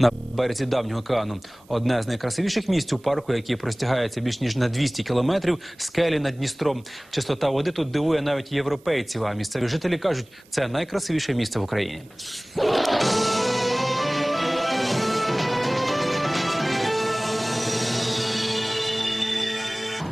на березі давнього океану. Одне з найкрасивіших місць у парку, який простягається більш ніж на 200 кілометрів, скелі над Дністром. Чистота води тут дивує навіть європейців. А місцеві жителі кажуть, це найкрасивіше місце в Україні.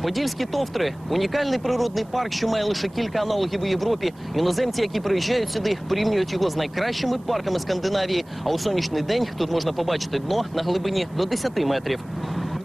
Подільські товтри унікальний природний парк, що має лише кілька аналогів у Європі. Іноземці, які приїжджають сюди, порівнюють його з найкращими парками Скандинавії. А у сонячний день тут можна побачити дно на глибині до 10 метрів.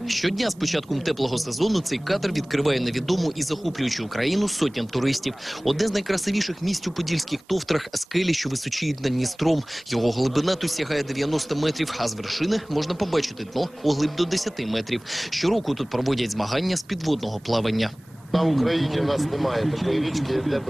Щодня з початком теплого сезону цей катер відкриває невідому і захоплюючу Україну сотням туристів. Одне з найкрасивіших місць у подільських товтрах скелі, що височіють над Дністром. Його глибина тут сягає 90 метрів, а з вершини можна побачити дно у глиб до 10 метрів. Щороку тут проводять змагання з підводного плавання. На Україні в нас немає такої річки, де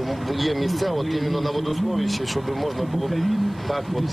є місця, от іменно на водосховищі, щоб можна було так от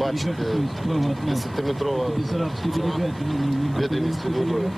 бачити 10-метрова видимість під водою.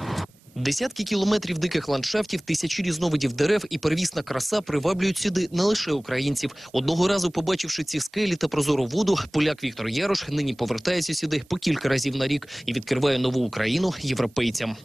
Десятки кілометрів диких ландшафтів, тисячі різновидів дерев і первісна краса приваблюють сюди не лише українців. Одного разу, побачивши ці скелі та прозору воду, поляк Віктор Ярош нині повертається сюди по кілька разів на рік і відкриває нову Україну європейцям.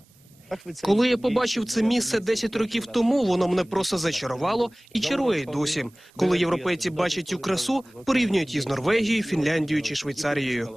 Коли я побачив це місце 10 років тому, воно мене просто зачарувало і чарує й досі. Коли європейці бачать цю красу, порівнюють її з Норвегією, Фінляндією чи Швейцарією.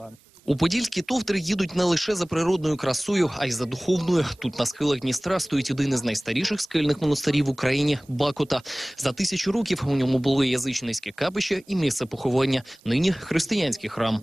У Подільські товтри їдуть не лише за природною красою, а й за духовною. Тут на схилах Дністра стоїть один із найстаріших скельних монастирів в Україні Бакота. За тисячу років у ньому були язичницьке капище і місце поховання. Нині християнський храм.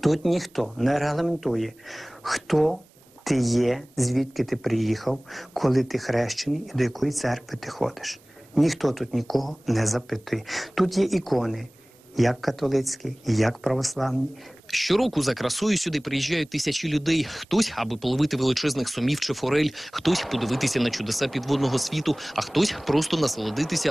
Тут ніхто не регламентує, хто ти є, звідки ти приїхав, коли ти хрещений і до якої церкви ти ходиш. Ніхто тут нікого не запитує. Тут є ікони, як католицькі, як православні. Щороку за красою сюди приїжджають тисячі людей. Хтось, аби половити величезних сомів чи форель, хтось подивитися на чудеса підводного світу, а хтось просто насолодитися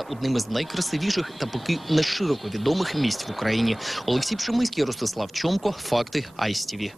одним із найкрасивіших та поки не широко відомих місць в Україні. Олексій Пшемиський, Ростислав Чомко, факти ICTV.